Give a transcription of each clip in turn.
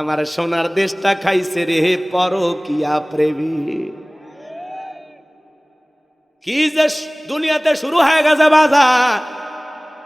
আমার সোনার দেশটা খাইছে রে পরকিয়া প্রেমী। কি যে দুনিয়াতে শুরু হয়ে গেছে বাজার।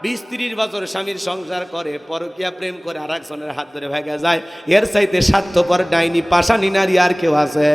বিশ ত্রিশ বছর স্বামীর সংসার করে, পরকিয়া প্রেম করে আর একজনের হাত ধরে ভেগে যায়। এর চাইতে স্বার্থপর ডাইনি পাশানি নারী আর কেউ আছে।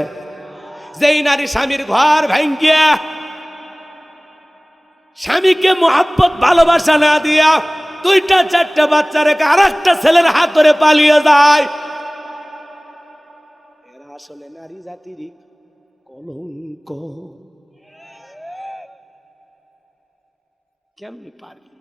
যেই নারী স্বামীর ঘর ভাঙ্গিয়া স্বামীকে মোহাব্বত, ভালোবাসা না দিয়া দুইটা, চারটা বাচ্চা রেখে আর একটা ছেলের হাত ধরে পালিয়ে যায়। আসলে নারী জাতিরই কলঙ্ক। কেমনে পারলি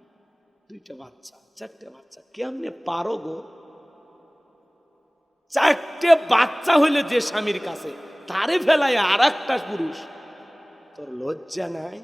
দুইটা বাচ্চা, চারটে বাচ্চা, কেমনে পারো গো? চারটে বাচ্চা হইলে যে স্বামীর কাছে, তারে ফেলায় আর একটা পুরুষ। তোর লজ্জা নাই?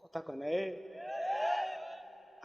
কথা কনে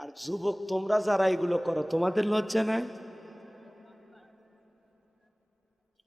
আর যুবক, তোমরা যারা এগুলো করো, তোমাদের লজ্জা নাই?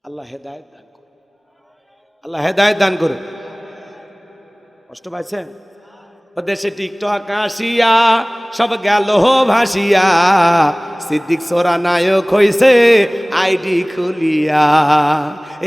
আল্লাহ হেদায়ত দান করো আল্লাহ হেদায়ত দান করো কষ্ট পাইছেন? দেশে টিকটক আসিয়া, সব গেল ভাসিয়া, সিদ্দিক সোরা নায়ক হইছে আইডি খুলিয়া।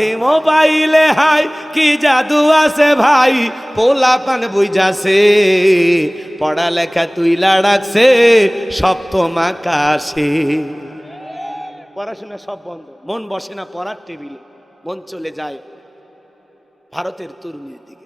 এই মোবাইলে হাই, কি জাদু আছে ভাই, পোলা পান বুঝাছে, পড়ালেখা তুইলা রাখছে, সপ্তম আকাশে। পড়াশোনা সব বন্ধ। মন বসে না পড়ার টেবিলে। মন চলে যায় ভারতের তরুণীর দিকে।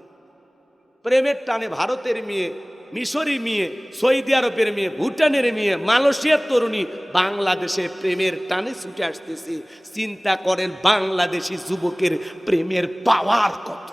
প্রেমের টানে ভারতের মেয়ে, মিশরি মেয়ে, সৌদি আরবের মেয়ে, ভুটানের মেয়ে, মালয়েশিয়ার তরুণী বাংলাদেশে প্রেমের টানে ছুটে আসতেছে। চিন্তা করেন বাংলাদেশি যুবকের প্রেমের পাওয়ার কত?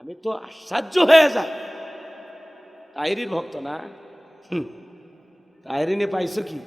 আমি তো আশ্চর্য হয়ে যাই। তাইরির ভক্ত না? হুম। তাইরিনে পাইছো কি?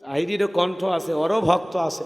তাইরিরও কণ্ঠ আছে ওরও ভক্ত আছে।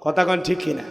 কথা কন ঠিক কিনা?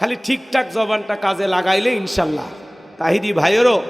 খালি ঠিকঠাক জবানটা কাজে লাগাইলে ইনশাল্লাহ। তাহিদি ভাইয়েরও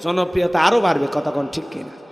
জনপ্রিয়তা আরও বাড়বে কতক্ষণ ঠিক কিনা?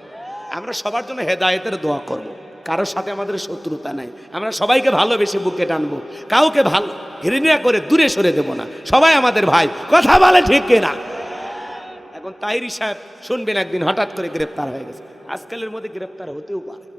আমরা সবার জন্য হেদায়েতের দোয়া করব। কারোর সাথে আমাদের শত্রুতা নাই। আমরা সবাইকে ভালোবেসে বুকে টানবো। কাউকে ভালো ঘৃণা করে দূরে সরে দেব না। সবাই আমাদের ভাই। কথা বলে ঠিক কিনা? এখন তাহিরি সাহেব শুনবেন একদিন, হঠাৎ করে গ্রেপ্তার হয়ে গেছে। আজকালের মধ্যে গ্রেপ্তার হতেও পারে।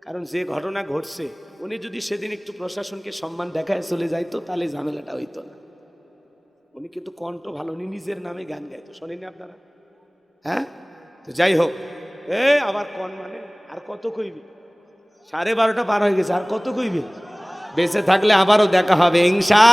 কারণ যে ঘটনা ঘটছে, উনি যদি সেদিন একটু প্রশাসনকে সম্মান দেখায় চলে যাইতো, তাহলে ঝামেলাটা হইতো না। উনি কিন্তু কণ্ঠ ভালো, উনি নিজের নামে গান গাইতো শোনেনি আপনারা? হ্যাঁ? তো যাই হোক, এ, আবার কন মানে? আর কত কইবি? সাড়ে বারোটা পার হয়ে গেছে, আর কত কইবি? বেঁচে থাকলে আবারও দেখা হবে ইংসা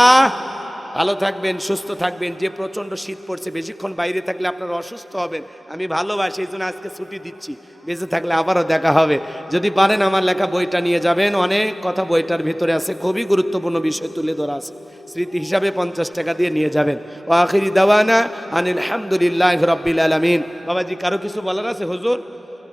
ভালো থাকবেন, সুস্থ থাকবেন, যে প্রচণ্ড শীত পড়ছে, বেশিক্ষণ বাইরে থাকলে আপনারা অসুস্থ হবেন। আমি ভালোবাসি, এই জন্য আজকে ছুটি দিচ্ছি। বেঁচে থাকলে আবারও দেখা হবে। যদি পারেন আমার লেখা বইটা নিয়ে যাবেন। অনেক কথা বইটার ভিতরে আছে। খুবই গুরুত্বপূর্ণ বিষয় তুলে ধরা আছে। স্মৃতি হিসাবে পঞ্চাশ টাকা দিয়ে নিয়ে যাবেন। ও আখিরি দাওয়ানা আনিল হামদুলিল্লাহ রব্বিল আলমিন। বাবাজি, কারও কিছু বলার আছে? হুজুর,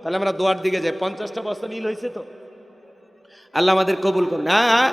তাহলে আমরা দোয়ার দিকে যাই। পঞ্চাশটা বস্তা নীল হয়েছে তো? আল্লাহ আমাদের কবুল করুন। হ্যাঁ।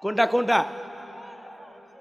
কোনটা কোনটা?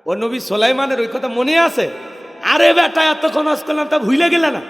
ও নবী সোলাইমানের ওই কথা মনে আছে? আরে বেটা, এতক্ষণ আজ করলাম, তা ভুলে গেলে না।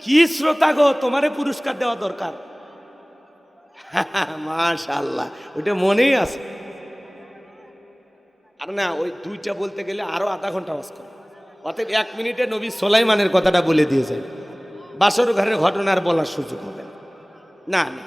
কি শ্রোতা গো, তোমারে পুরস্কার দেওয়া দরকার। মাশাল্লাহ ওইটা মনেই আছে। আর না, ওই দুইটা বলতে গেলে আরও আধা ঘণ্টা আওয়াজ করে। অতএব এক মিনিটে নবী সোলাইমানের কথাটা বলে দিয়ে যায় বাসর ঘরের ঘটনার বলার সুযোগ হবে না। না না,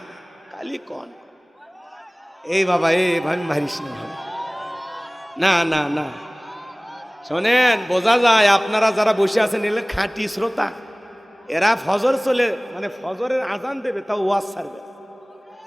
খালি কন। এই বাবা, এ ভাবি মারিস না না না না। শোনেন, বোঝা যায় আপনারা যারা বসে আছেন, এলে খাঁটি শ্রোতা। এরা ফজর চলে মানে ফজরের আজান দেবে, তাও ওয়াজ ছাড়বে।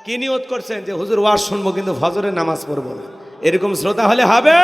কি নিয়ত করছেন যে, হুজুর, ওয়াজ শুনব, কিন্তু ফজরের নামাজ পড়ব না। এরকম শ্রোতা হলে হবে?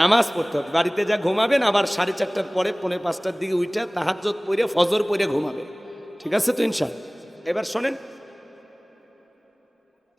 নামাজ পড়তে হবে। বাড়িতে যা ঘুমাবেন, আবার সাড়ে চারটার পরে, পৌনে পাঁচটার দিকে উইটা তাহাজ্জত পড়ে, ফজর পড়ে ঘুমাবে ঠিক আছে তো ইনশাল এবার শোনেন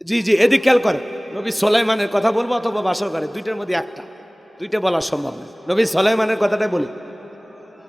জি জি, এদিক খেয়াল করে। নবী সোলাইমানের কথা বলব অথবা বাসর করে দুইটার মধ্যে একটা। দুইটা বলা সম্ভব না। নবী সোলাইমানের কথাটাই বলি।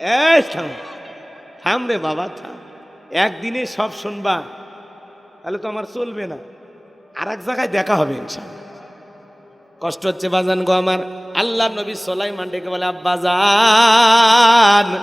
এই থাম থাম রে বাবা, থাম। একদিনে সব শুনবা, তাহলে তো আমার চলবে না। আর এক জায়গায় দেখা হবে ইনশাল্লাহ কষ্ট হচ্ছে বাজান গো আমার। আল্লাহ নবী সোলাইমান ডেকে বলে আব্বাজান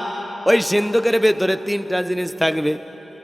ওই সিন্ধুকের ভেতরে তিনটা জিনিস থাকবে।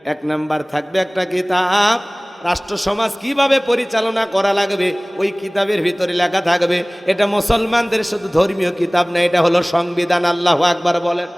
এক নাম্বার থাকবে একটা কিতাব রাষ্ট্র সমাজ কীভাবে পরিচালনা করা লাগবে? ওই কিতাবের ভিতরে লেখা থাকবে, এটা মুসলমানদের শুধু ধর্মীয় কিতাব না, এটা হলো সংবিধান, আল্লাহ আকবার বলেন।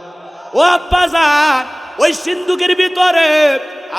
ও আব্বাজান ওই সিন্ধুকের ভিতরে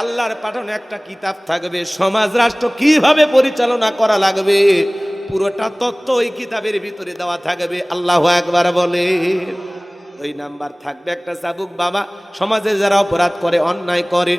আল্লাহর পাঠানো একটা কিতাব থাকবে, সমাজ, রাষ্ট্র কীভাবে পরিচালনা করা লাগবে? পুরোটা তত্ত্ব ওই কিতাবের ভিতরে দেওয়া থাকবে, আল্লাহ একবার বলে ওই নাম্বার থাকবে একটা চাবুক, বাবা, সমাজে যারা অপরাধ করে, অন্যায় করে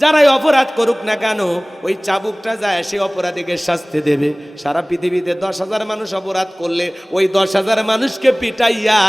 যারাই অপরাধ করুক না কেন, ওই চাবুকটা যায়, সে অপরাধীকে শাস্তি দেবে। সারা পৃথিবীতে দশ হাজার মানুষ অপরাধ করলে, ওই দশ হাজার মানুষকে পিটাইয়া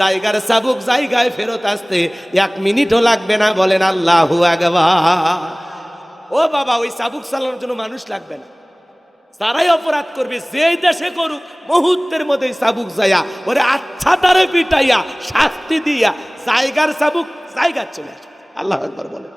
জায়গার চাবুক জায়গায় ফেরত আসতে এক মিনিটও লাগবে না বলেন আল্লাহ ও বাবা, ওই চাবুক চালানোর জন্য মানুষ লাগবে না। তারাই অপরাধ করবে, যেই দেশে করুক, মুহূর্তের মধ্যে চাবুক যাইয়া, ওরে আচ্ছা তারে পিটাইয়া, শাস্তি দিয়া, জায়গার চাবুক জায়গার চলে আসবে। আল্লাহ একবার বলে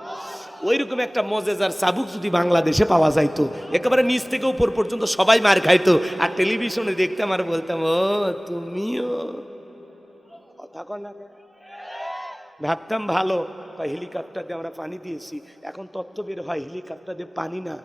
ওইরকম একটা মজেজার চাবুক যদি বাংলাদেশে পাওয়া যাইতো, একেবারে নিচ থেকে উপর পর্যন্ত সবাই মার খাইতো, আর টেলিভিশনে দেখতাম আর বলতাম, ও, তুমিও। কথা কর না ভাবতাম ভালো হেলিকপ্টার দিয়ে আমরা পানি দিয়েছি, এখন তথ্য বের হয় হেলিকপ্টার দিয়ে পানি না।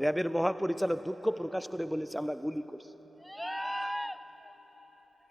র্যাবের মহাপরিচালক দুঃখ প্রকাশ করে বলেছে, আমরা গুলি করছি।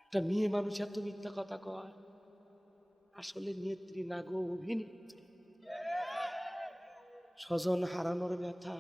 একটা মেয়ে মানুষ এত মিথ্যা কথা কয়। আসলে নেত্রী না গো, অভিনেত্রী। স্বজন হারানোর ব্যথা।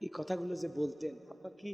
এই কথাগুলো যে বলতেন, আপনার কি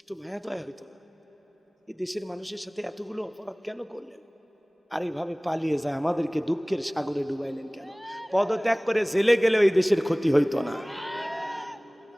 একটু মায়া দয়া হইতো না? এই দেশের মানুষের সাথে এতগুলো অপরাধ কেন করলেন? আর এইভাবে পালিয়ে যায়, আমাদেরকে দুঃখের সাগরে ডুবাইলেন কেন? পদত্যাগ করে জেলে গেলে ওই দেশের ক্ষতি হইতো না।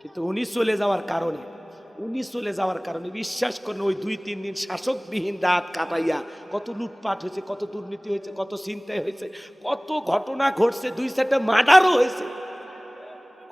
কিন্তু উনি চলে যাওয়ার কারণে উনি চলে যাওয়ার কারণে বিশ্বাস করেন ওই দুই, তিন দিন শাসকবিহীন রাত কাটাইয়া কত লুটপাট হয়েছে, কত দুর্নীতি হয়েছে, কত চিন্তায় হয়েছে, কত ঘটনা ঘটছে, দুই চারটা মার্ডারও হয়েছে।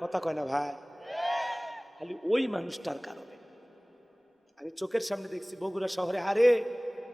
কথা কয় না ভাই? খালি ওই মানুষটার কারণে। আমি চোখের সামনে দেখছি বগুড়া শহরে, আরে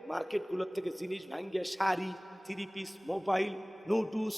মার্কেটগুলোর থেকে জিনিস ভাঙ্গে শাড়ি, থ্রি পিস, মোবাইল নোটুস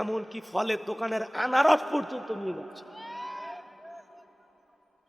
এমনকি ফলের দোকানের আনারস পর্যন্ত নিয়ে যাচ্ছে।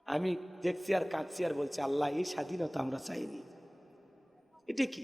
আমি দেখছি আর কাঁদছি আর বলছি, আল্লাহ, এই স্বাধীনতা আমরা চাইনি। এটা কি?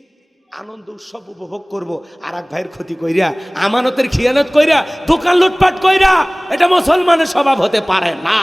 আনন্দ উৎসব উপভোগ করব আর এক ভাইয়ের ক্ষতি কইরা, আমানতের খিয়ানত কইরা, দোকান লুটপাট কইরা, এটা মুসলমানের স্বভাব হতে পারে না।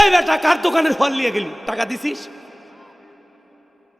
এই বেটা, কার দোকানের ফল নিয়ে গেলি? টাকা দিছিস?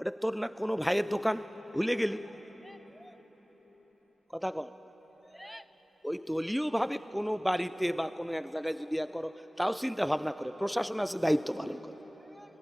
ওটা তোর না কোনো ভাইয়ের দোকান? ভুলে গেলি? কথা কর ওই দলীয় ভাবে কোনো বাড়িতে বা কোনো এক জায়গায় যদি করো, তাও চিন্তা ভাবনা করে। প্রশাসন আছে, দায়িত্ব পালন করে।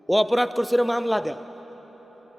ও অপরাধ করছে মামলা দেও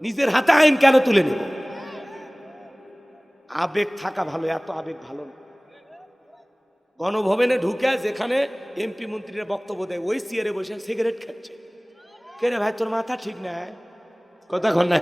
নিজের হাতে আইন কেন তুলে নেব? আবেগ থাকা ভালো, এত আবেগ ভালো না। গণভবনে ঢুকে যেখানে এমপি মন্ত্রীরা বক্তব্য দেয়, ওই চেয়ারে বসে সিগারেট খাচ্ছে। কে রে ভাই, তোর মাথা ঠিক নাই? কথা কর না।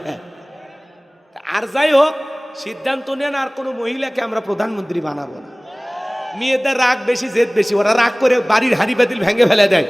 আর যাই হোক, সিদ্ধান্ত নেন, আর কোনো মহিলাকে আমরা প্রধানমন্ত্রী বানাবো না। মেয়েদের রাগ বেশি, জেদ বেশি। ওরা রাগ করে বাড়ির হাড়ি বাতিল ভেঙে ফেলে দেয়।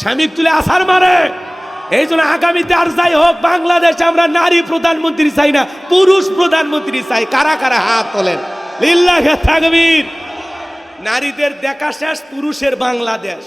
স্বামী তুলে আসার মারে। এই জন্য আগামীতে আর যাই হোক, বাংলাদেশে আমরা নারী প্রধানমন্ত্রী চাই না, পুরুষ প্রধানমন্ত্রী চাই। কারা কারা হাত তোলেন? নারীদের দেখা শেষ, পুরুষের বাংলাদেশ।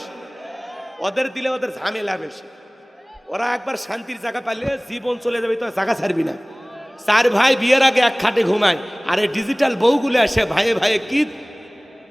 ওদের দিলে ওদের ঝামেলা বেশি। ওরা একবার শান্তির জায়গা পাইলে জীবন চলে যাবে, তো জায়গা ছাড়বি না। চার ভাই বিয়ের আগে এক খাটে ঘুমায়, আর এই ডিজিটাল বউগুলো আসে ভাইয়ে ভাইয়ে কি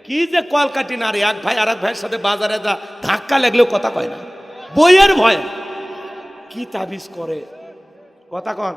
কি যে কলকাটি নারী এক ভাই আর এক ভাইয়ের সাথে বাজারে যা, ধাক্কা লাগলেও কথা কয় না। বইয়ের ভয়। কি তাবিজ করে? কথা কন।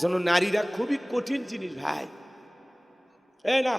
যেন নারীরা খুবই কঠিন জিনিস ভাই। এই না।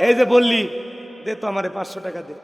এই যে বললি, দে তো আমারে পাঁচশো টাকা দে।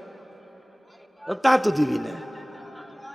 তা তো দিবি না।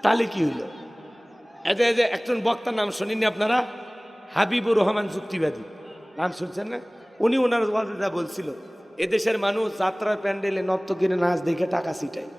তাহলে কি হইল? এই যে একজন বক্তার নাম শুনিনি আপনারা? হাবিবুর রহমান যুক্তিবাদী। নাম শুনছেন না? উনি ওনার ওয়াজে বলছিল, এদেশের মানুষ যাত্রার প্যান্ডেলে নত্য কিনে নাচ দেখে টাকা ছিটায়,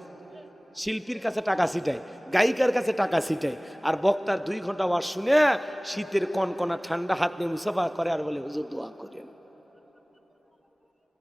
শিল্পীর কাছে টাকা ছিটায়, গায়িকার কাছে টাকা ছিটায়, আর বক্তার দুই ঘণ্টা ওয়াজ শুনে শীতের কনকনা ঠান্ডা হাত নিয়ে মুসাফা করে আর বলে, হুজুর দোয়া করেন।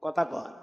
কথা কয়।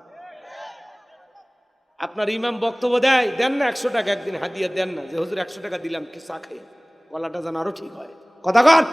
আপনার ইমাম বক্তব্য দেয়, দেন না একশো টাকা একদিন হাদিয়া দেন না, যে হুজুর একশো টাকা দিলাম কি চা খাই গলাটা যেন আরও ঠিক হয়। কথা কন।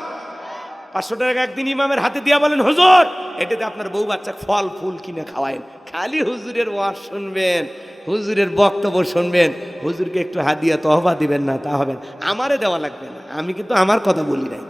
পাঁচশো টাকা একদিন ইমামের হাতে দিয়া বলেন, হুজুর, এটাতে আপনার বউ বাচ্চা ফল, ফুল কিনে খাওয়ায়েন খালি হুজুরের ওয়াজ শুনবেন, হুজুরের বক্তব্য শুনবেন, হুজুরকে একটু হাদিয়া তহবা দিবেন না, তা হবেন আমারে দেওয়া লাগবে না, আমি কিন্তু আমার কথা বলি নাই।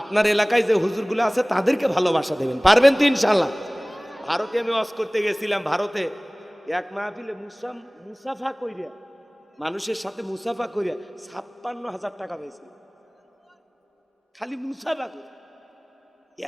আপনার এলাকায় যে হুজুরগুলো আছে, তাদেরকে ভালোবাসা দেবেন। পারবেন তো ইনশাল্লাহ ভারতে আমি ওয়াজ করতে গেছিলাম, ভারতে। এক মাহফিলে মুসাম, মুসাফা কইরা, মানুষের সাথে মুসাফা করিয়া ছাপ্পান্ন হাজার টাকা পেয়েছে খালি মুসাফা করে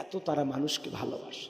এত তারা মানুষকে ভালোবাসে।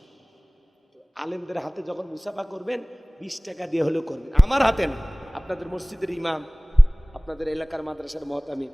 আলেমদের হাতে যখন মুসাফা করবেন, বিশ টাকা দিয়ে হলেও করবেন। আমার হাতে না, আপনাদের মসজিদের ইমাম, আপনাদের এলাকার মাদ্রাসার মহতামি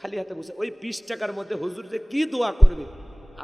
খালি হাতে মুসা ওই বিশ টাকার মধ্যে হুজুর যে কি দোয়া করবে,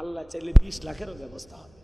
আল্লাহ চাইলে বিশ লাখেরও ব্যবস্থা হবে।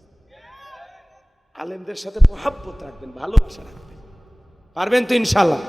আলেমদের সাথে মহাব্বত রাখবেন, ভালোবাসা রাখবেন। পারবেন তো ইনশাল্লাহ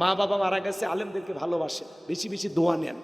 মা বাবা মারা গেছে, আলেমদেরকে ভালোবাসেন বেশি বেশি দোয়া নেন।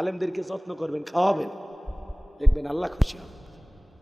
আলেমদেরকে যত্ন করবেন, খাওয়াবেন। দেখবেন আল্লাহ খুশি হবে।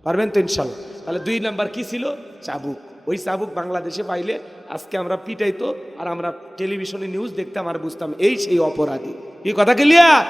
পারবেন তো ইনশাল্লাহ। তাহলে দুই নাম্বার কি ছিল? চাবুক। ওই চাবুক বাংলাদেশে পাইলে আজকে আমরা পিটাইতো আর আমরা টেলিভিশনে নিউজ দেখতাম আর বুঝতাম এই সেই অপরাধী। কি কথা ক্লিয়ার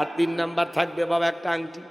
আর তিন নাম্বার থাকবে বাবা একটা আংটি।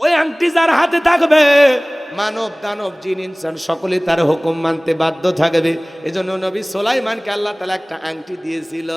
ওই আংটি যার হাতে থাকবে মানব দানব জিন ইনসান সকলে তার হুকুম মানতে বাধ্য থাকবে। এজন্য নবী সোলাইমানকে আল্লাহ তালা একটা আংটি দিয়েছিল।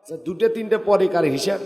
আচ্ছা, দুটো তিনটে পরে কার হিসাব?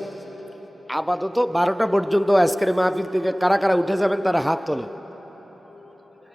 আপাতত বারোটা পর্যন্ত আজকের মাহফিল থেকে কারা কারা উঠে যাবেন তারা হাত তোলে।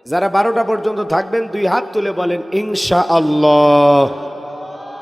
যারা বারোটা পর্যন্ত থাকবেন, দুই হাত তুলে বলেন ইনশা আল্লাহ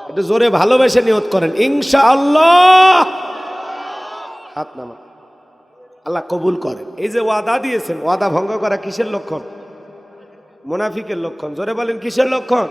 একটু জোরে ভালোবেসে নিয়ত করেন ইনশা আল্লাহ হাত নামা। আল্লাহ কবুল করেন। এই যে ওয়াদা দিয়েছেন, ওয়াদা ভঙ্গ করা কিসের লক্ষণ? মোনাফিকের লক্ষণ। জোরে বলেন, কিসের লক্ষণ?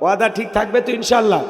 ওয়াদা ঠিক থাকবে তো ইনশাল্লাহ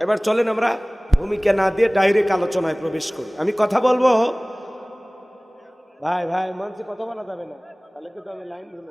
এবার চলেন আমরা ভূমিকা না দিয়ে ডাইরেক্ট আলোচনায় প্রবেশ করি। আমি কথা বলব? ভাই ভাই মঞ্চে কথা বলা যাবে না। তাহলে কিন্তু আমি লাইন যাব।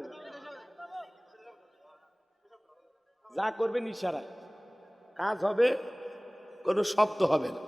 যা করবেন ইশারা কাজ হবে, কোনো শব্দ হবে না।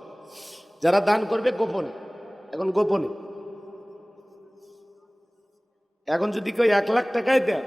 যারা দান করবে গোপনে। এখন গোপনে। এখন যদি কেউ এক লাখ টাকায় দেয়,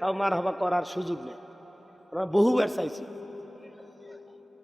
তাও মার হবা করার সুযোগ নেই। বহুবার চাইছি।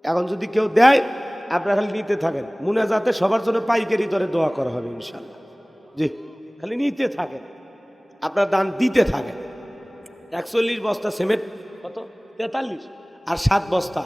এখন যদি কেউ দেয় আপনারা খালি নিতে থাকেন। মুনে যাতে সবার জন্য পাইকারি দরে দোয়া করা হবে ইনশাল্লাহ জি, খালি নিতে থাকেন। আপনার দান দিতে থাকেন। একচল্লিশ বস্তা সিমেন্ট, কত? তেতাল্লিশ। আর সাত বস্তা।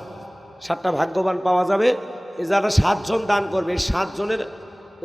সাতটা ভাগ্যবান পাওয়া যাবে। এ যারা সাতজন দান করবে, এই সাতজনের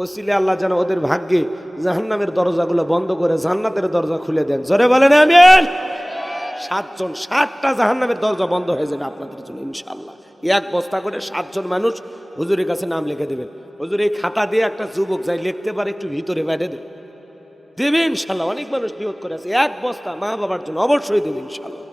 ওসিলে আল্লাহ যেন ওদের ভাগ্যে জাহান্নামের দরজাগুলো বন্ধ করে জান্নাতের দরজা খুলে দেন। জোরে বলেন, আমিন। সাতজন ষাটটা জাহান্নামের দরজা বন্ধ হয়ে যাবে আপনাদের জন্য ইনশাল্লাহ এক বস্তা করে সাতজন মানুষ হুজুরের কাছে নাম লিখে দেবেন। হুজুর, এই খাতা দিয়ে একটা যুবক যাই লিখতে পারে, একটু ভিতরে বাইরে দেবে দেবে ইনশাল্লাহ অনেক মানুষ নিয়োগ করে আছে। এক বস্তা মা বাবার জন্য অবশ্যই দেবে ইনশাল্লাহ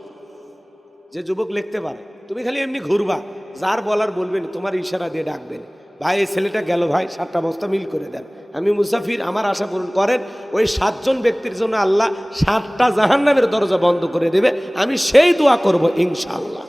যে যুবক লিখতে পারে, তুমি খালি এমনি ঘুরবা, যার বলার বলবেন তোমার ইশারা দিয়ে ডাকবেন ভাই, এই ছেলেটা গেল ভাই, সাতটা বস্তা মিল করে দেন। আমি মুসাফির, আমার আশা পূরণ করেন, ওই সাতজন ব্যক্তির জন্য আল্লাহ সাতটা জাহান্নামের দরজা বন্ধ করে দেবে। আমি সেই দোয়া করব ইনশাল্লাহ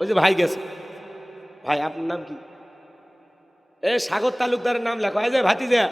ওই যে ভাই গেছে। ভাই, আপনার নাম কি? এ, সাগর তালুকদারের নাম লেখো। এই যে ভাতি যা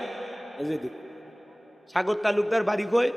সাগর তালুকদার বাড়ি কই?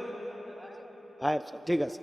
ভাই, ঠিক আছে।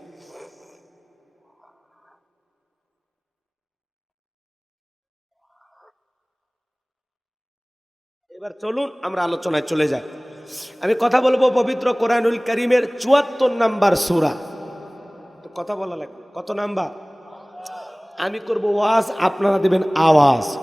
এবার চলুন আমরা আলোচনায় চলে যাই। আমি কথা বলব পবিত্র কোরআনুল করিমের চুয়াত্তর নাম্বার সুরা। কথা বলা লাগবে। কত নাম্বার? আমি করব ওয়াজ, আপনারা দেবেন আওয়াজ।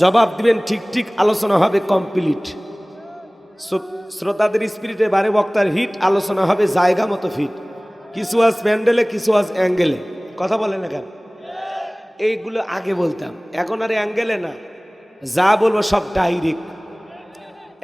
জবাব দিবেন ঠিক ঠিক, আলোচনা হবে কমপ্লিট। শ্রোতাদের স্পিরিটে বারে বক্তার হিট, আলোচনা হবে জায়গা মতো ফিট। কিছু আজ প্যান্ডেলে, কিছু আজ অ্যাঙ্গেলে। কথা বলে না কেন? এইগুলো আগে বলতাম। এখন আর অ্যাঙ্গেলে না। যা বলব সব ডাইরেক্ট।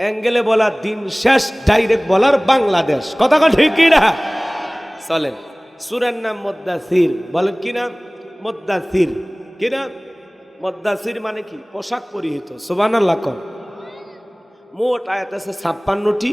অ্যাঙ্গেলে বলার দিন শেষ, ডাইরেক্ট বলার বাংলাদেশ। কথা ঠিক না চলেন, সুরের নাম মদ্দাসির বলেন কি নাম? মদ্দাসির কি নাম? মদ্দাসির মানে কি? পোশাক পরিহিত। সোবান আল্লাহ মোট আয়াত আছে ছাপ্পান্নটি,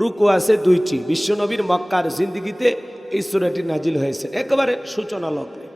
রুকু আছে দুইটি। বিশ্বনবীর মক্কার জিন্দিগিতে এই সুরাটি নাজিল হয়েছে। একেবারে সূচনা লগ্নে।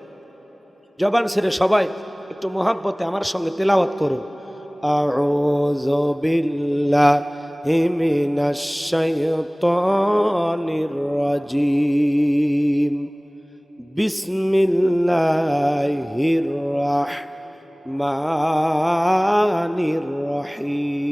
জবান ছেড়ে সবাই একটু মহাব্বতে আমার সঙ্গে তেলাওয়াত করুন। أعوذ بالله من الشيطان الرجيم بسم الله الرحمن الرحيم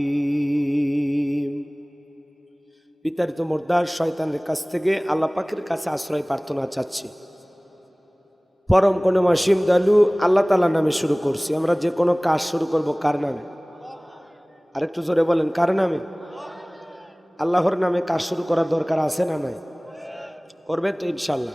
বিতাড়িত মোর্দার শয়তানের কাছ থেকে আল্লাহ পাকের কাছে আশ্রয় প্রার্থনা চাচ্ছি পরম কোনো মাসিম দালু আল্লাহ তালা নামে শুরু করছি আমরা যে কোনো কাজ শুরু করব কার নামে আরেকটু জোরে বলেন, কার নামে? আল্লাহর নামে কাজ শুরু করার দরকার আছে না নাই? করবে তো ইনশাল্লাহ।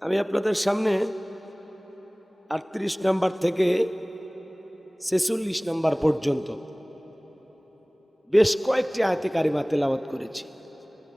আমি আপনাদের সামনে আটত্রিশ নাম্বার থেকে ছেচল্লিশ নাম্বার পর্যন্ত বেশ কয়েকটি আয়তে কারিমা তেলাওয়াত করেছি।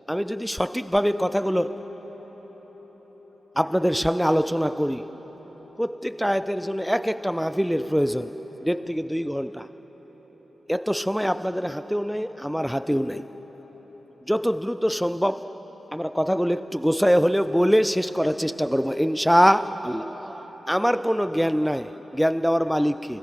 আমি যদি সঠিকভাবে কথাগুলো আপনাদের সামনে আলোচনা করি, প্রত্যেকটা আয়াতের জন্য এক একটা মাহফিলের প্রয়োজন, দেড় থেকে দুই ঘণ্টা। এত সময় আপনাদের হাতেও নেই, আমার হাতেও নাই। যত দ্রুত সম্ভব আমরা কথাগুলো একটু গোছায় হলেও বলে শেষ করার চেষ্টা করব ইনশা আল্লাহ আমার কোনো জ্ঞান নাই, জ্ঞান দেওয়ার মালিককে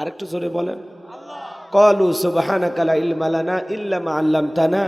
আরেকটু জোরে বলেন। কলু সুবহানাকা লা ইলমা লানা ইল্লা মা আল্লামতানা,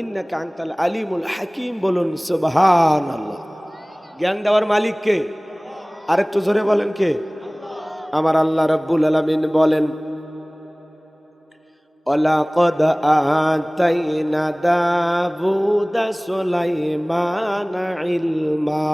ইন্নাকা আনতাল আলিমুল হাকিম বলুন সুবহানাল্লাহ। জ্ঞান দেওয়ার মালিক কে? আরেকটু জোরে বলেন কে? আমার আল্লাহ রাব্বুল আলামিন বলেন ولقد آتينا داود سليمان علما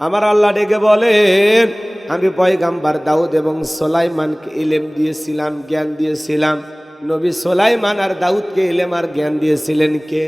আমার আল্লাহ ডেকে বলেন আমি পয়গাম্বার দাউদ এবং সোলাইমানকে ইলেম দিয়েছিলাম জ্ঞান দিয়েছিলাম নবী সোলাইমান আর দাউদকে ইলেম আর জ্ঞান দিয়েছিলেন কে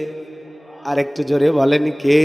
আর একটু জোরে বলেন কে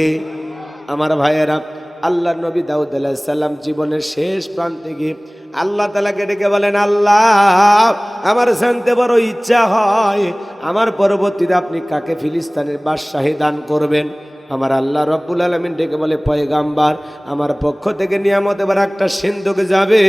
আমার ভাইয়েরা আল্লাহ নবী দাউদ আলাইসাল্লাম জীবনের শেষ প্রান্তে গিয়ে আল্লাহ তালাকে ডেকে বলেন, আল্লাহ, আমার জানতে বড় ইচ্ছা হয়। আমার পরবর্তীতে আপনি কাকে ফিলিস্তানের বাদশাহী দান করবেন? আমার আল্লাহ রব্বুল আলমিন ডেকে বলে, পয়গাম্বার, আমার পক্ষ থেকে নিয়ামত এবার একটা সিন্ধুকে যাবে।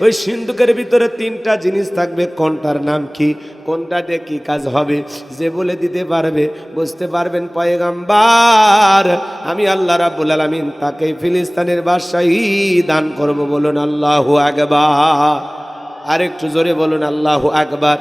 ওই সিন্ধুকের ভিতরে তিনটা জিনিস থাকবে। কোনটার নাম কি? কোনটা দিয়ে কি কাজ হবে? যে বলে দিতে পারবে, বুঝতে পারবেন, পয়গাম্বার। আমি আল্লাহ রাব্বুল আলমিন তাকে ফিলিস্তানের বাদশাহী দান করব বলুন আল্লাহ আকবার। আরেকটু জোরে বলুন আল্লাহ আকবার।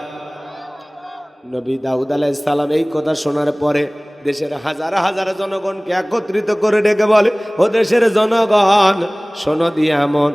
নবী দাউদ আলাইসালাম এই কথা শোনার পরে দেশের হাজার হাজার জনগণকে একত্রিত করে ডেকে বলে ও দেশের জনগণ শোনো দিয়ে এমন।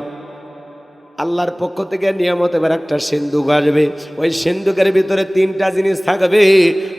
আল্লাহর পক্ষ থেকে নিয়ামত এবার একটা সিন্ধুক আসবে। ওই সিন্ধুকের ভিতরে তিনটা জিনিস থাকবে।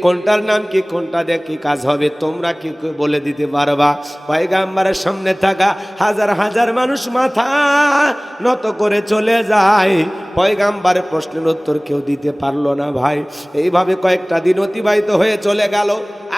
কোনটার নাম কি, কোনটা দিয়ে কি কাজ হবে, তোমরা কি বলে দিতে পারবা? পয়গাম্বারের সামনে থাকা হাজার হাজার মানুষ মাথা নত করে চলে যায়। পয়গাম্বারের প্রশ্নের উত্তর কেউ দিতে পারল না ভাই। এইভাবে কয়েকটা দিন অতিবাহিত হয়ে চলে গেল।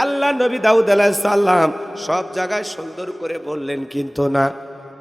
আল্লাহ নবী দাউদ আলাহ সাল্লাম সব জায়গায় সুন্দর করে বললেন, কিন্তু না।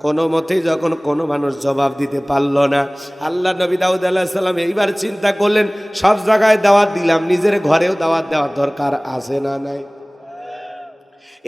কোনো মতেই যখন কোনো মানুষ জবাব দিতে পারল না, আল্লাহ নবী দাউদ আল্লাহ সাল্লাম এইবার চিন্তা করলেন, সব জায়গায় দাওয়াত দিলাম, নিজের ঘরেও দাওয়াত দেওয়ার দরকার আছে না নাই?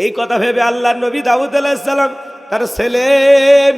এই কথা ভেবে আল্লাহ নবী দাউদ আলাহিসাল্লাম তার ছেলে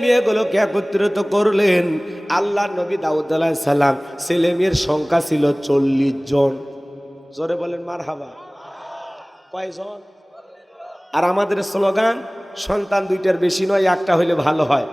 মেয়েগুলোকে একত্রিত করলেন। আল্লাহ নবী দাউদ আলাহিসাল্লাম ছেলে মেয়ের সংখ্যা ছিল চল্লিশ জন। জোরে বলেন মার হাবা কয়জন? আর আমাদের স্লোগান? সন্তান দুইটার বেশি নয়, একটা হইলে ভালো হয়।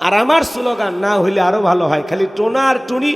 আর আমার স্লোগান, না হইলে আরও ভালো হয়। খালি টোনা আর টুনি,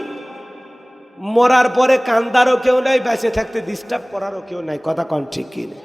মরার পরে কান্দারও কেউ নাই, বেঁচে থাকতে ডিস্টার্ব করারও কেউ নাই, কথা কন ঠিক কি নেই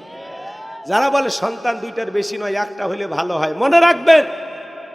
যারা বলে সন্তান দুইটার বেশি নয়, একটা হইলে ভালো হয়, মনে রাখবেন,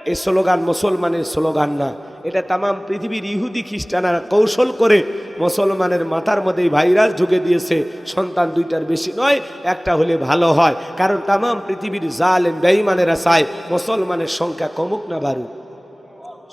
এই স্লোগান মুসলমানের স্লোগান না। এটা তামাম পৃথিবীর ইহুদি খ্রিস্টানরা কৌশল করে মুসলমানের মাথার মধ্যে ভাইরাস ঢুকে দিয়েছে। সন্তান দুইটার বেশি নয়, একটা হলে ভালো হয়। কারণ তামাম পৃথিবীর জালেম, বেঈমানেরা চায় মুসলমানের সংখ্যা কমুক না বাড়ুক।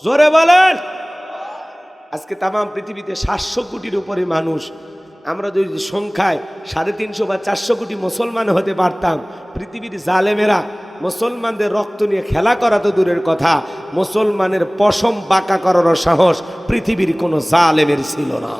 জোরে বলেন! আজকে তামাম পৃথিবীতে সাতশো কোটির উপরে মানুষ। আমরা যদি সংখ্যায় সাড়ে তিনশো বা চারশো কোটি মুসলমান হতে পারতাম, পৃথিবীর জালেমেরা মুসলমানদের রক্ত নিয়ে খেলা করা তো দূরের কথা। মুসলমানের পশম বাঁকা করারও সাহস পৃথিবীর কোনো জালেমের ছিল না।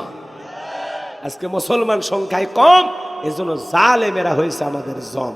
আজকে মুসলমান সংখ্যায় কম, এজন্য জালেমেরা হয়েছে আমাদের জম।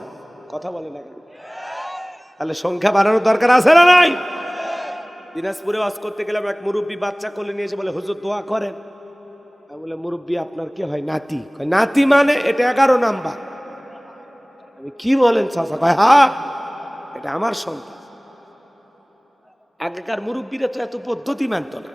কথা বলে না তাহলে সংখ্যা বাড়ানোর দরকার আছে না নাই? দিনাজপুরে ওয়াজ করতে গেলাম এক মুরব্বী বাচ্চা কোলে নিয়ে এসে বলে, হুজুর, দোয়া করেন। আমি বলে, মুরব্বী, আপনার কি হয়? নাতি। নাতি মানে এটা এগারো নাম্বার। আমি, কি বলেন চাচা? ভাই হা এটা আমার সন্তান। আগেকার মুরব্বীরা তো এত পদ্ধতি মানত না।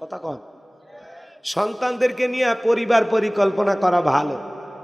কথা কন। সন্তানদেরকে নিয়ে পরিবার পরিকল্পনা করা ভালো।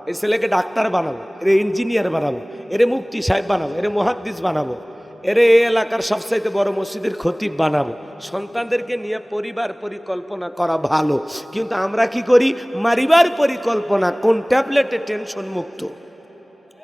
এই ছেলেকে ডাক্তার বানাবো, এরে ইঞ্জিনিয়ার বানাবো, এরে মুক্তি সাহেব বানাবো, এরে মহাদ্দিস বানাবো, এরে এই এলাকার সবচাইতে বড় মসজিদের খতিব বানাবো। সন্তানদেরকে নিয়ে পরিবার পরিকল্পনা করা ভালো। কিন্তু আমরা কি করি? মারিবার পরিকল্পনা, কোন ট্যাবলেটে টেনশন মুক্ত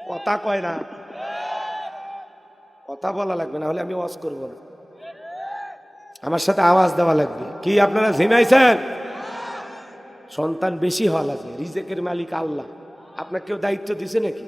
কথা কয় না। কথা বলা লাগবে, না হলে আমি ওয়াজ করব না। আমার সাথে আওয়াজ দেওয়া লাগবে। কি আপনারা ঝিমাইছেন? সন্তান বেশি হওয়া লাগবে। রিজেকের মালিক আল্লাহ। আপনার কেউ দায়িত্ব দিছে নাকি?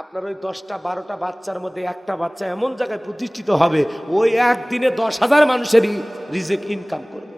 আপনার ওই দশটা, বারোটা বাচ্চার মধ্যে একটা বাচ্চা এমন জায়গায় প্রতিষ্ঠিত হবে, ওই একদিনে দশ হাজার মানুষের রিজেক ইনকাম করবে।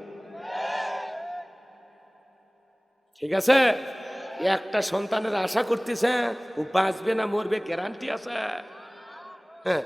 ঠিক আছে? একটা সন্তানের আশা করতেছে, ও বাঁচবে না, মরবে গ্যারান্টি আছে। হ্যাঁ।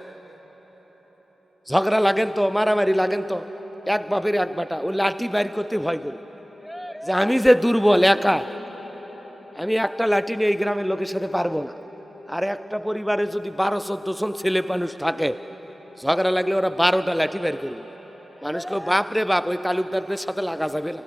ঝগড়া লাগেন তো, মারামারি লাগেন তো, এক বাপের এক বাটা। ও লাঠি বাইর করতে ভয় করি। যে আমি যে দুর্বল, একা, আমি একটা লাঠি নিয়ে এই গ্রামের লোকের সাথে পারব না। আর একটা পরিবারে যদি বারো, চোদ্দ জন ছেলে মানুষ থাকে, ঝগড়া লাগলে ওরা বারোটা লাঠি বের করবে। মানুষকে বাপ রে বাপ, ওই তালুকদারদের সাথে লাগা যাবে না।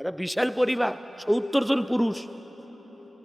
ওরা বিশাল পরিবার, সত্তর জন পুরুষ।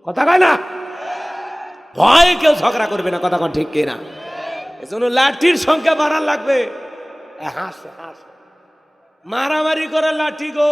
কথা কয় না? ভয় কেউ ঝগড়া করবে না, কথা ঠিক কিনা? এজন্য লাঠির সংখ্যা বাড়ান লাগবে। হাস হাস। মারামারি করে লাঠি গো।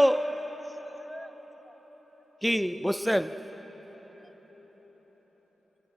কি বুঝছেন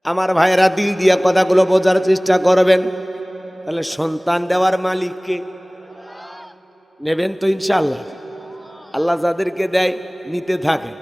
আমার ভাইয়েরা দিল দিয়া কথাগুলো বোঝার চেষ্টা করবেন। তাহলে সন্তান দেওয়ার মালিককে নেবেন তো ইনশাল্লাহ আল্লাহ যাদেরকে দেয়, নিতে থাকে।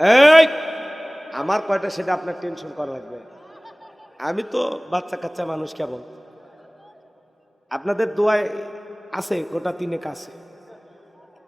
এই! আমার কয়টা সেটা আপনার টেনশন করা লাগবে? আমি তো বাচ্চা কাচ্চা মানুষ কেবল। আপনাদের দোয়ায় আছে গোটা তিনেক আছে।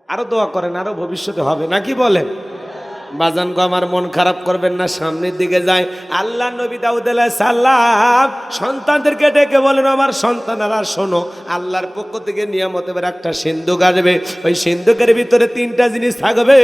আরও দোয়া করেন আরও ভবিষ্যতে হবে নাকি বলেন? বাজান গো, আমার মন খারাপ করবেন না, সামনের দিকে যায় আল্লাহ নবী দাউদ সাল্লাম সন্তানদেরকে ডেকে বলেন, আমার সন্তানেরা শোনো, আল্লাহর পক্ষ থেকে নিয়ামত এবার একটা সিন্ধুক আসবে। ওই সিন্ধুকের ভিতরে তিনটা জিনিস থাকবে।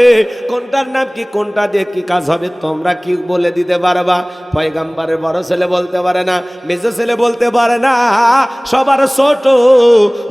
কোনটার নাম কি, কোনটা দিয়ে কি কাজ হবে, তোমরা কি বলে দিতে পারবা? পয়গাম্বারের বড় ছেলে বলতে পারে না, মেজো ছেলে বলতে পারে না। সবার ছোট,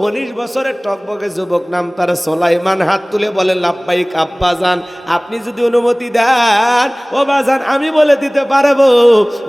উনিশ বছরের টকবকে যুবক নাম তার সোলাইমান হাত তুলে বলে লাভবাইক আব্বা যান আপনি যদি অনুমতি দেন ও বাজান, আমি বলে দিতে পারব,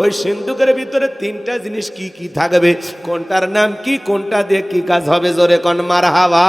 ওই সিন্ধুকের ভিতরে তিনটা জিনিস কি কি থাকবে? কোনটার নাম কি, কোনটা দিয়ে কি কাজ হবে? জোরে কন মার হাওয়া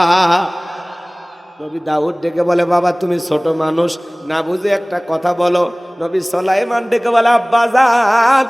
নবী দাউদ ডেকে বলে, বাবা, তুমি ছোট মানুষ, না বুঝে একটা কথা বলো। নবী সলাইমান ডেকে বলে, আব্বা, যান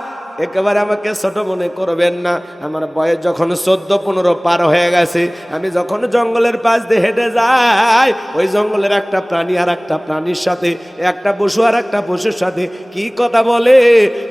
একেবারে আমাকে ছোট মনে করবেন না। আমার বয়স যখন চোদ্দ, পনেরো পার হয়ে গেছে, আমি যখন জঙ্গলের পাশ দিয়ে হেঁটে যাই, ওই জঙ্গলের একটা প্রাণী আর একটা প্রাণীর সাথে, একটা পশু আর একটা পশুর সাথে কি কথা বলে,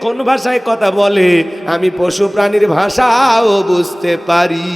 কোন ভাষায় কথা বলে, আমি পশু প্রাণীর ভাষাও বুঝতে পারি।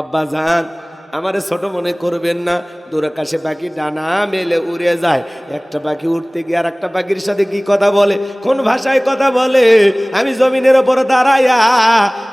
আব্বা যান আমারে ছোট মনে করবেন না। দূরাকাশে পাখি ডানা মেলে উড়ে যায়। একটা পাখি উঠতে গিয়ে আর একটা পাখির সাথে কি কথা বলে? কোন ভাষায় কথা বলে? আমি জমিনের ওপর দাঁড়াইয়া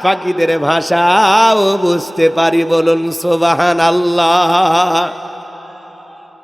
পাখিদের ভাষাও বুঝতে পারি বলুন সোবাহান আল্লাহ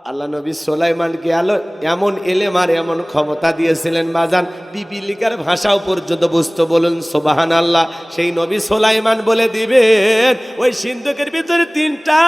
আল্লাহ নবী সোলাইমানকে আলো, এমন এলেম আর এমন ক্ষমতা দিয়েছিলেন বাজান বিপিলিকার ভাষাও পর্যন্ত বুঝতে বলুন সোবাহান আল্লাহ সেই নবী সোলাইমান বলে দিবেন, ওই সিন্ধুকের ভিতরে তিনটা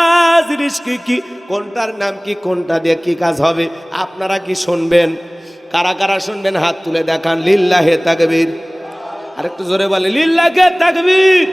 জিনিস কি কি? কোনটার নাম কি, কোনটা দিয়ে কি কাজ হবে? আপনারা কি শুনবেন? কারা কারা শুনবেন? হাত তুলে দেখান, লিল্লাহে তাকবীর। আরেকটু জোরে বলে লিল্লাহে তাকবীর।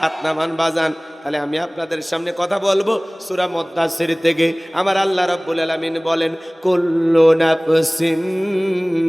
হাত নামান বাজান তাহলে আমি আপনাদের সামনে কথা বলব সুরা মদ্দাসির থেকে। আমার আল্লাহ রব্বুল আলামিন বলেন, কুল্লু নাফসিন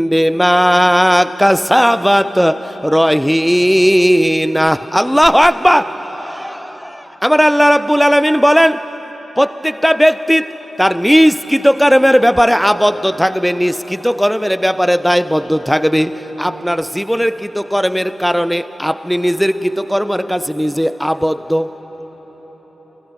বিমা কাসাবাত রহিনা। আল্লাহু আকবার। আমার আল্লাহ রাব্বুল আলামিন বলেন, প্রত্যেকটা ব্যক্তি তার নিজ কৃতকর্মের ব্যাপারে আবদ্ধ থাকবে, নিজ কৃতকর্মের ব্যাপারে দায়বদ্ধ থাকবে। আপনার জীবনের কৃতকর্মের কারণে আপনি নিজের কৃতকর্মের কাছে নিজে আবদ্ধ।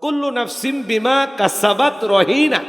কুল্লু নাফসিম বিমা কাসাবাত রহিনা।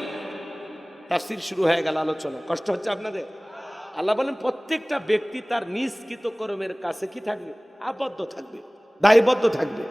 তাফসির শুরু হয়ে গেল আলোচনা। কষ্ট হচ্ছে আপনাদের? আল্লাহ বলেন, প্রত্যেকটা ব্যক্তি তার নিজ কৃতকর্মের কাছে কি থাকবে? আবদ্ধ থাকবে, দায়বদ্ধ থাকবে।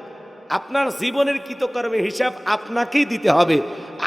আপনার জীবনের কৃতকর্মের হিসাব আপনাকেই দিতে হবে।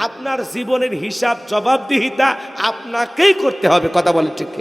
আপনার জীবনের হিসাব জবাবদিহিতা আপনাকেই করতে হবে। কথা বলে ঠিক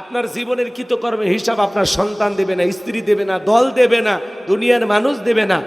আপনার জীবনের কৃতকর্মের হিসাব আপনার সন্তান দেবে না, স্ত্রী দেবে না, দল দেবে না, দুনিয়ার মানুষ দেবে না।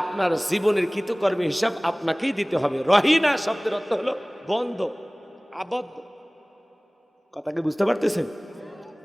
আপনার জীবনের কৃতকর্মের হিসাব আপনাকেই দিতে হবে। রহিনা শব্দের অর্থ হলো বন্ধ, আবদ্ধ। কথাকে বুঝতে পারতেছেন?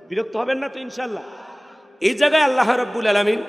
বিরক্ত হবেন না তো ইনশাল্লাহ এই জায়গায় আল্লাহ রব্বুল আলমিন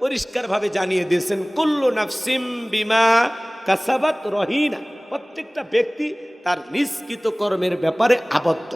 পরিষ্কারভাবে জানিয়ে দিয়েছেন, কুল্লু নাফসিম বিমা কাসাবাত রহিনা। প্রত্যেকটা ব্যক্তি তার নিষ্কৃত কর্মের ব্যাপারে আবদ্ধ।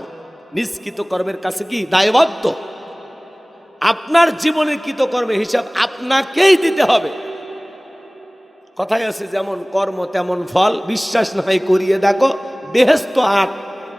নিষ্কৃত কর্মের কাছে কি দায়বদ্ধ? আপনার জীবনের কৃতকর্মের হিসাব আপনাকেই দিতে হবে। কথায় আছে যেমন কর্ম, তেমন ফল। বিশ্বাস না হয় করিয়ে দেখো, বেহেস্ত আট,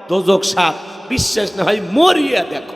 দোজক সাত। বিশ্বাস না হয় মরিয়া দেখো।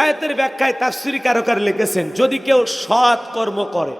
আয়াতের ব্যাখ্যায় তাফসিরি কারকার লিখেছেন, যদি কেউ সৎ কর্ম করে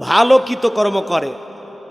ভালো কৃতকর্ম করে,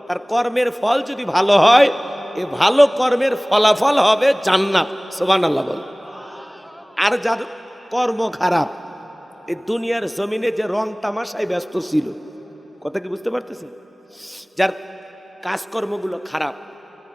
তার কর্মের ফল যদি ভালো হয়, এ ভালো কর্মের ফলাফল হবে জান্নাত। সোবান আল্লাহ বল। আর যার কর্ম খারাপ এই দুনিয়ার জমিনে যে রং তামাশায় ব্যস্ত ছিল কথা কি বুঝতে পারতেছেন? যার কাজকর্মগুলো খারাপ,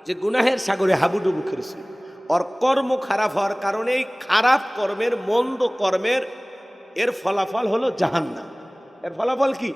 যে গুনাহের সাগরে হাবুডুবু খেয়েছিল ওর কর্ম খারাপ হওয়ার কারণে খারাপ কর্মের, মন্দ কর্মের এর ফলাফল হলো জাহান্নাম। এর ফলাফল কি?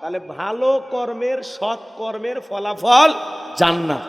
তাহলে ভালো কর্মের, সৎ কর্মের ফলাফল জান্নাত,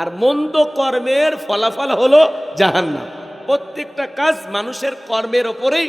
আর মন্দ কর্মের ফলাফল হলো জাহান্নাম। প্রত্যেকটা কাজ মানুষের কর্মের ওপরেই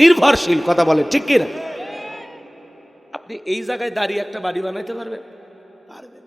নির্ভরশীল, কথা বলে ঠিক কিনা? আপনি এই জায়গায় দাঁড়িয়ে একটা বাড়ি বানাইতে পারবেন? পারবেন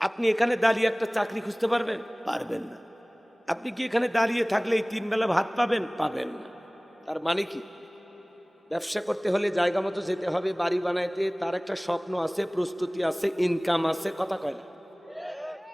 আপনি এখানে দাঁড়িয়ে একটা চাকরি খুঁজতে পারবেন? পারবেন না। আপনি কি এখানে দাঁড়িয়ে থাকলে এই তিন বেলা ভাত পাবেন? পাবেন না। তার মানে কি? ব্যবসা করতে হলে জায়গা মতো যেতে হবে বাড়ি বানাইতে তার একটা স্বপ্ন আছে প্রস্তুতি আছে ইনকাম আছে কথা কয় না।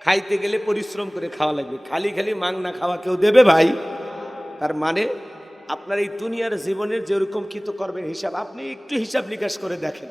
খাইতে গেলে পরিশ্রম করে খাওয়া লাগবে। খালি খালি মাং না খাওয়া কেউ দেবে ভাই? তার মানে আপনার এই দুনিয়ার জীবনের যেরকম কৃত করবেন হিসাব, আপনি একটু হিসাব নিকাশ করে দেখেন।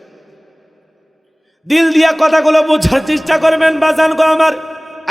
দিল দিয়া কথাগুলো বোঝার চেষ্টা করবেন, বাজান গো আমার।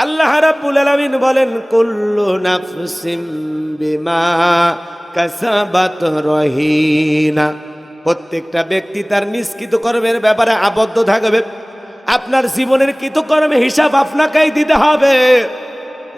আল্লাহ রাব্বুল আলামিন বলেন, কুল্লু নাফসিম বিমা কাসাবাত রহিনা। প্রত্যেকটা ব্যক্তি তার নিষ্কৃত কর্মের ব্যাপারে আবদ্ধ থাকবে। আপনার জীবনের কৃতকর্মে হিসাব আপনাকেই দিতে হবে।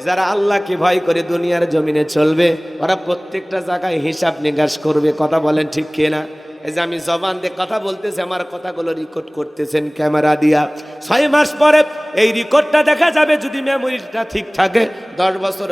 যারা আল্লাহকে ভয় করে দুনিয়ার জমিনে চলবে, ওরা প্রত্যেকটা জায়গায় হিসাব নিকাশ করবে, কথা বলেন ঠিক কে না এই যে আমি জবান দিয়ে কথা বলতেছি, আমার কথাগুলো রেকর্ড করতেছেন ক্যামেরা দিয়া। ছয় মাস পরে এই রেকর্ডটা দেখা যাবে যদি মেমোরিটা ঠিক থাকে। দশ বছর